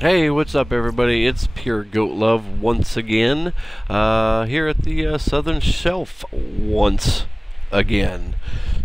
Hey, what's up, everybody? It's Pure Goat Love once again, uh, here at the uh, Southern Shelf once again.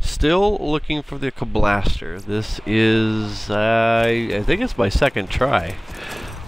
Still looking for the Kerblaster. This is, uh, I think it's my second try.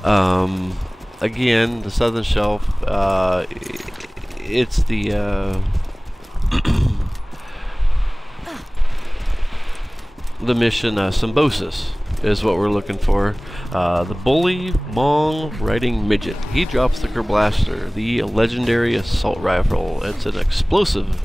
Um, again, the Southern Shelf, uh, it's the, uh, the mission uh, Symbiosis is what we're looking for. Uh, the Bully Mong Riding Midget. He drops the Kerblaster, the legendary assault rifle. It's an explosive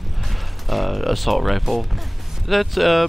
uh, assault rifle. That's uh,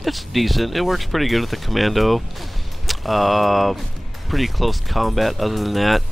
it's decent. It works pretty good with the commando. Uh, pretty close combat. Other than that,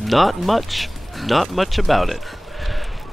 not much. Not much about it.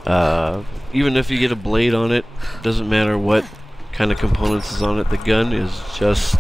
Uh, even if you get a blade on it, doesn't matter what kind of components is on it. The gun is just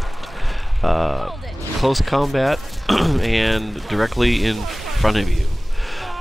uh, close combat and directly in front of you.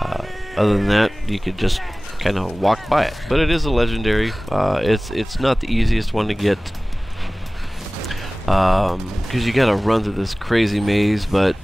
Uh, other than that, you could just kind of walk by it. But it is a legendary. Uh, it's it's not the easiest one to get because um, you got to run through this crazy maze, but.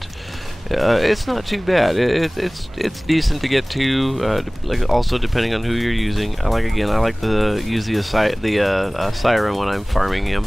Uh, it's not too bad. It, it, it's it's decent to get to. Uh, like also depending on who you're using. I like again. I like to use the the uh, siren when I'm farming him.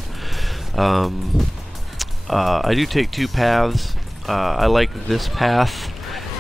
Um, uh, I do take two paths. Uh, I like this path.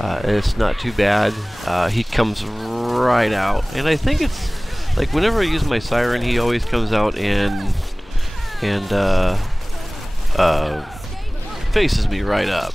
Uh, it's not too bad. Uh, he comes right out, and I think it's like whenever I use my siren, he always comes out and and uh, uh, faces me right up.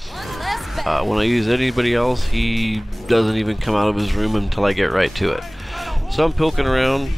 When I use anybody else, he doesn't even come out of his room until I get right to it. So I'm poking around,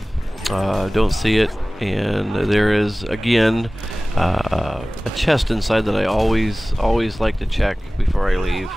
don't see it, and there is again uh, a chest inside that I always always like to check before I leave.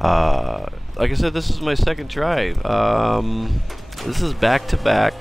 Uh, like I said, this is my second try. Um, this is back to back,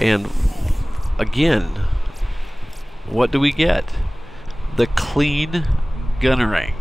and again, what do we get? The clean Gunerang.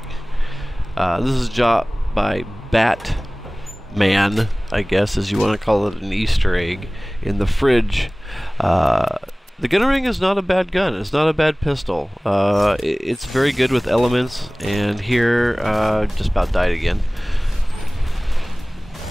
Uh, this is dropped by Batman, I guess, as you want to call it, an Easter egg in the fridge uh, the Gunerang is not a bad gun. It's not a bad pistol. Uh, it, it's very good with elements, and here, uh, just about died again.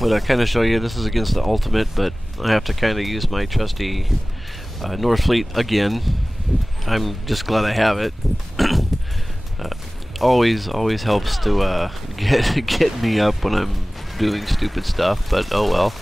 But I kind of show you, this is against the ultimate, but I have to kind of use my trusty uh, Norfleet again. I'm just glad I have it. always, always helps to uh, get get me up when I'm doing stupid stuff, but oh well.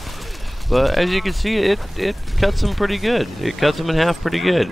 But as you can see, it, it cuts them pretty good. It cuts them in half pretty good.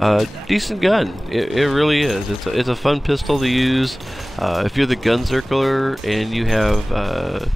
Uh, decent gun. It, it really is. It's a, it's a fun pistol to use. Uh, if you're the gunzerker and you have uh,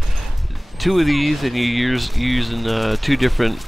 two of these and you use using uh, two different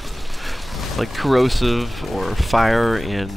like corrosive or fire and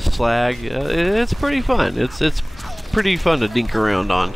slag, uh, it's pretty fun. It's it's pretty fun to dink around on.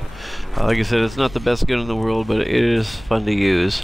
Uh, like I said, it's not the best gun in the world, but it is fun to use.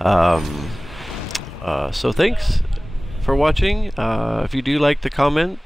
Um, uh, so thanks for watching. Uh, if you do like the comment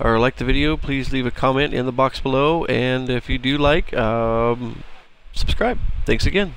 or like the video, please leave a comment in the box below. And if you do like, um, subscribe. Thanks again.